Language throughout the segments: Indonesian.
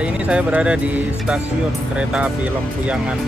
Kali ini saya berada di stasiun kereta api Lempuyangan,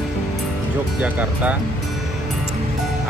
Yogyakarta.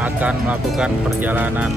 Akan melakukan perjalanan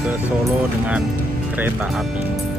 ke Solo dengan kereta api.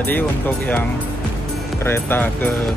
Jadi untuk yang kereta ke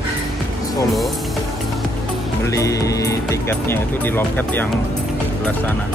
Solo beli tiketnya itu di loket yang sebelah sana.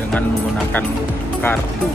Dengan menggunakan kartu.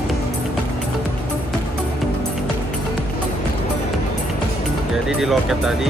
Jadi di loket tadi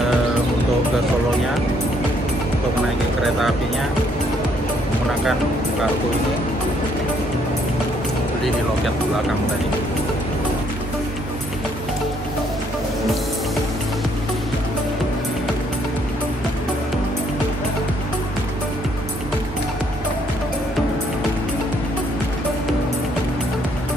eh, untuk ke Solonya untuk menaiki kereta apinya menggunakan kartu ini di loket belakang tadi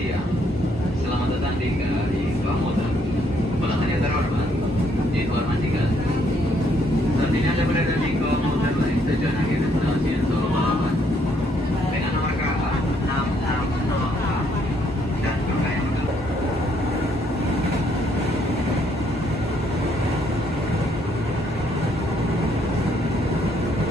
Selamat datang di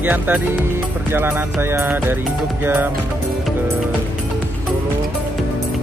Demikian tadi perjalanan saya dari Jogja menuju ke Solo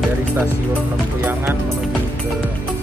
dari stasiun Lempuyangan menuju ke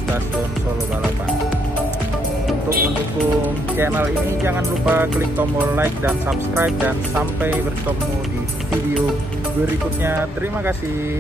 stasiun Solo Balapan. Untuk mendukung channel ini jangan lupa klik tombol like dan subscribe dan sampai bertemu di video berikutnya. Terima kasih.